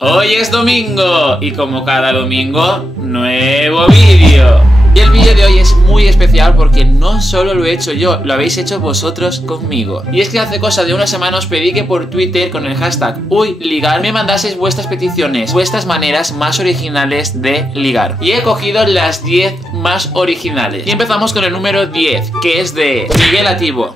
Hoy es domingo y como cada domingo, nuevo vídeo. Y el vídeo de hoy es muy especial porque no solo lo he hecho yo, lo habéis hecho vosotros conmigo. Y es que hace cosa de una semana os pedí que por Twitter con el hashtag ligar me mandaseis vuestras peticiones, vuestras maneras más originales de ligar. Y he cogido las 10 más originales. Y empezamos con el número 10, que es de Miguel Ativo,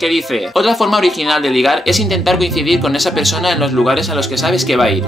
que dice, otra forma original de ligar es intentar coincidir con esa persona en los lugares a los que sabes que va a ir.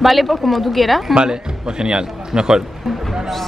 Vale, pues como tú quieras. Vale, pues genial, mejor.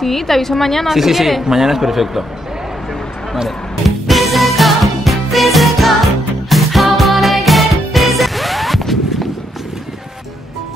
Sí, te aviso mañana. Sí, sí, sí, mañana es perfecto. Vale.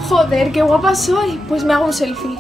Joder, qué guapa soy. Pues me hago un selfie.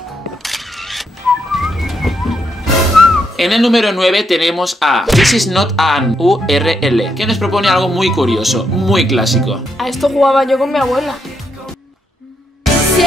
En el número 9 tenemos a This is not an URL, que nos propone algo muy curioso, muy clásico. A esto jugaba yo con mi abuela. Si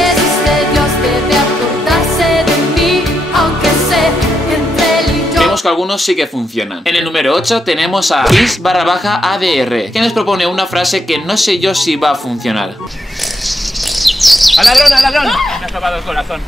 Vemos que algunos sí que funcionan. En el número 8 tenemos a is barra baja ADR, que nos propone una frase que no sé yo si va a funcionar. ¡Al ladrón, al ladrón! Me ha robado el corazón.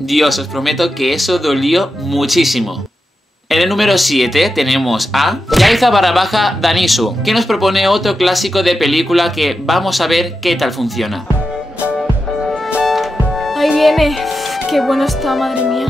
Dios, os prometo que eso dolió muchísimo. En el número 7 tenemos a Yaiza barra baja Danisu, que nos propone otro clásico de película que vamos a ver qué tal funciona. Ahí viene. Qué bueno está, madre mía.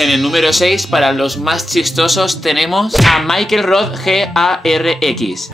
En el número 6, para los más chistosos, tenemos a Michael Roth G-A-R-X.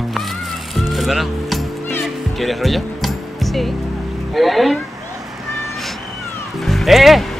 ¿Perdona? ¿Quieres rollo? Sí. ¡Eh!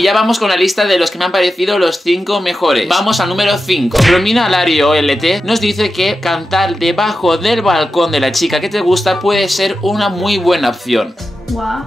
Y ya vamos con la lista de los que me han parecido los 5 mejores. Vamos al número 5. Romina Alario LT nos dice que cantar debajo del balcón de la chica que te gusta puede ser una muy buena opción. Wow.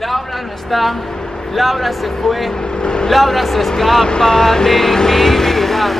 Laura no está, Laura se fue, Laura se escapa de mi vida.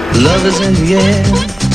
Y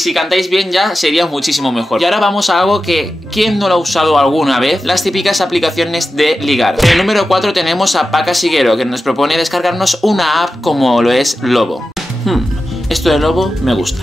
si cantáis bien ya sería muchísimo mejor. Y ahora vamos a algo que, ¿quién no lo ha usado alguna vez? Las típicas aplicaciones de ligar. En el número 4 tenemos a Paca Siguero, que nos propone descargarnos una app como lo es Lobo. Hmm, esto de Lobo me gusta.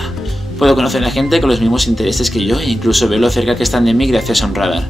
Puedo conocer a gente con los mismos intereses que yo e incluso ver lo cerca que están de mí gracias a un radar.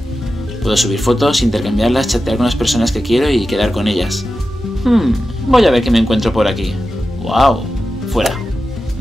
Puedo subir fotos, intercambiarlas, chatear con las personas que quiero y quedar con ellas. Hmm, voy a ver qué me encuentro por aquí. ¡Wow! Fuera.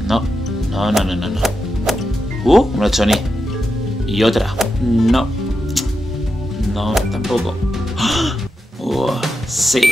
No, no, no, no, no, no. Uh, una choni. Y otra. No. No, tampoco. Uh, sí.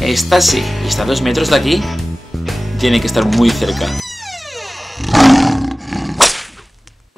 Esta sí. Y está a dos metros de aquí. Tiene que estar muy cerca.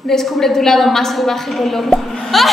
Descubre tu lado más salvaje, loco.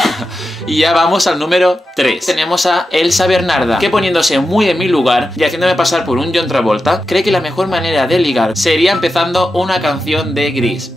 y ya vamos al número 3. Tenemos a Elsa Bernarda, que poniéndose muy en mi lugar y haciéndome pasar por un John Travolta, cree que la mejor manera de ligar sería empezando una canción de Gris.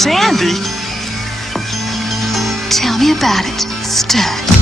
Sandy? Tell me about it, stud.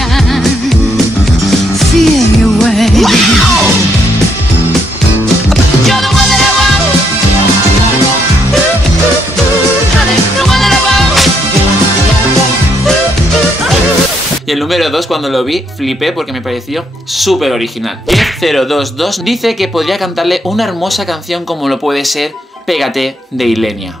Y el número 2 cuando lo vi flipé porque me pareció súper original. 022 dice que podría cantarle una hermosa canción como lo puede ser Pégate de Ilenia.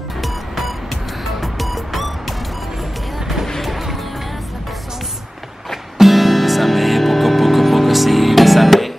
Bésame poco, poco, poco, sí, bésame.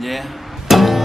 Yeah.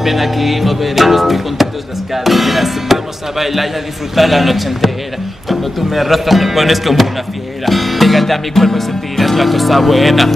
Ven aquí, moveremos muy contentos las caderas. Vamos a bailar y a disfrutar la noche entera. Cuando tú me rozas, me pones como una fiera. Pégate a mi cuerpo y sentirás la cosa buena.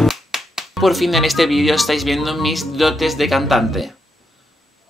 Por fin en este vídeo estáis viendo mis dotes de cantante.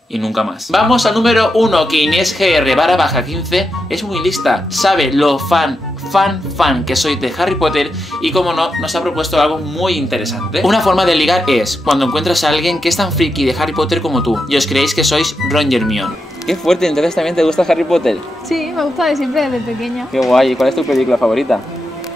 Y nunca más. Vamos al número 1, que Inés GR barra baja 15 es muy lista. Sabe lo fan fan, fan que soy de Harry Potter y como no, nos ha propuesto algo muy interesante. Una forma de ligar es cuando encuentras a alguien que es tan friki de Harry Potter como tú y os creéis que sois Ron y Hermione. Qué fuerte, entonces también te gusta Harry Potter. Sí, me gusta de siempre desde pequeña. Qué guay, ¿y cuál es tu película favorita?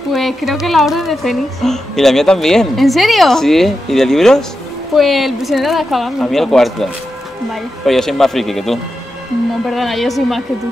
Pues creo que la Orden de Fénix. Y la mía también. ¿En serio? Sí, ¿y de libros? Pues el prisionero de Azkaban. A mí el cuarto. Vaya. Pero yo soy más friki que tú. No, perdona, yo soy más que tú.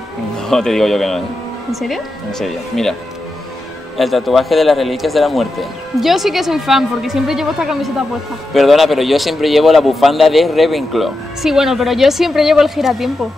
No te digo yo que no, ¿eh? ¿En serio? en serio. Mira, el tatuaje de las reliquias de la muerte. Yo sí que soy fan porque siempre llevo esta camiseta puesta. Perdona, pero yo siempre llevo la bufanda de Ravenclaw. Sí, bueno, pero yo siempre llevo el giratiempo.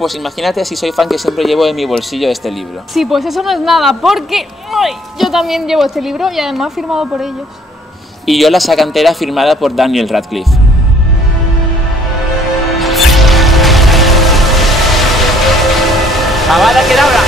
Pues imagínate si soy fan que siempre llevo en mi bolsillo este libro. Sí, pues eso no es nada porque ay, yo también llevo este libro y además firmado por ellos. Y yo la sacantera firmada por Daniel Radcliffe. ¡Avada Kedavra!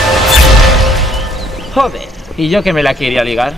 Joder, ¿y yo que me la quería ligar?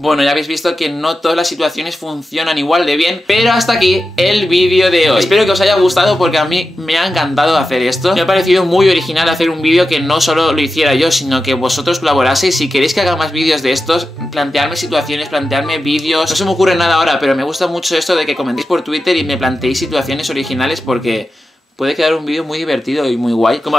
Bueno, ya habéis visto que no todas las situaciones funcionan igual de bien, pero hasta aquí el vídeo de hoy. Espero que os haya gustado porque a mí me ha encantado hacer esto. Me ha parecido muy original hacer un vídeo que no solo lo hiciera yo, sino que vosotros colaboraseis. Si queréis que haga más vídeos de estos, plantearme situaciones, plantearme vídeos. No se me ocurre nada ahora, pero me gusta mucho esto de que comentéis por Twitter y me planteéis situaciones originales porque puede quedar un vídeo muy divertido y muy guay. Como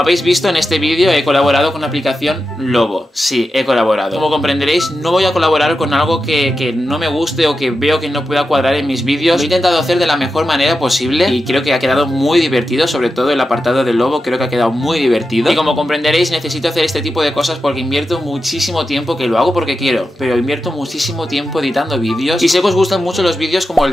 habéis visto en este vídeo he colaborado con la aplicación Lobo. Sí, he colaborado. Como comprenderéis, no voy a colaborar con algo que, que no me guste o que veo que no pueda cuadrar en mis vídeos. Lo he intentado hacer de la mejor manera posible y creo que ha quedado muy divertido, sobre todo el apartado del Lobo creo que ha quedado muy divertido. Y como comprenderéis, necesito hacer este tipo de cosas porque invierto muchísimo tiempo, que lo hago porque quiero, pero invierto muchísimo tiempo editando vídeos. Y sé que os gustan mucho los vídeos como el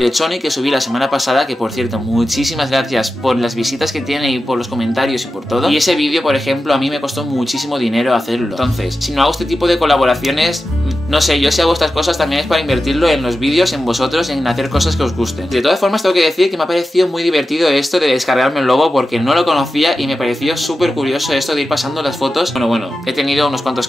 de Choni que subí la semana pasada, que por cierto, muchísimas gracias por las visitas que tiene y por los comentarios y por todo. Y ese vídeo, por ejemplo, a mí me costó muchísimo dinero hacerlo. Entonces, si no hago este tipo de colaboraciones, no sé, yo si hago estas cosas también es para invertirlo en los vídeos, en vosotros, en hacer cosas que os gusten. De todas formas, tengo que decir que me ha parecido muy divertido esto de descargarme el logo porque no lo conocía y me pareció súper curioso esto de ir pasando las fotos. Bueno, bueno, he tenido unos cuantos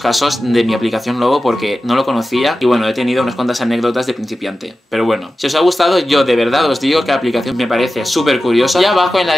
casos de mi aplicación logo porque no lo conocía y bueno, he tenido unas cuantas anécdotas de principiante. Pero bueno, si os ha gustado, yo de verdad os digo que la aplicación me parece súper curiosa. Y abajo en la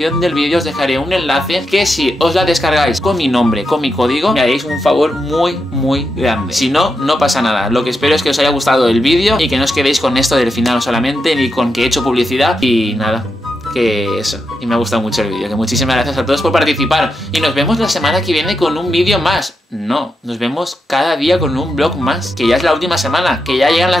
del vídeo os dejaré un enlace que si os la descargáis con mi nombre, con mi código, me haréis un favor muy, muy grande. Si no, no pasa nada. Lo que espero es que os haya gustado el vídeo y que no os quedéis con esto del final solamente, ni con que he hecho publicidad y nada. Que eso, y me ha gustado mucho el vídeo, que muchísimas gracias a todos por participar y nos vemos la semana que viene con un vídeo más. No, nos vemos cada día con un vlog más, que ya es la última semana, que ya llegan las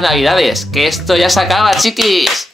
navidades, que esto ya se acaba, chiquis.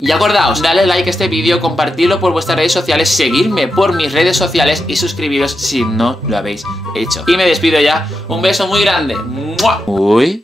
Y acordaos, dale like a este vídeo, compartirlo por vuestras redes sociales, seguirme por mis redes sociales y suscribiros si no lo habéis hecho. Y me despido ya. Un beso muy grande. ¡Mua! Uy.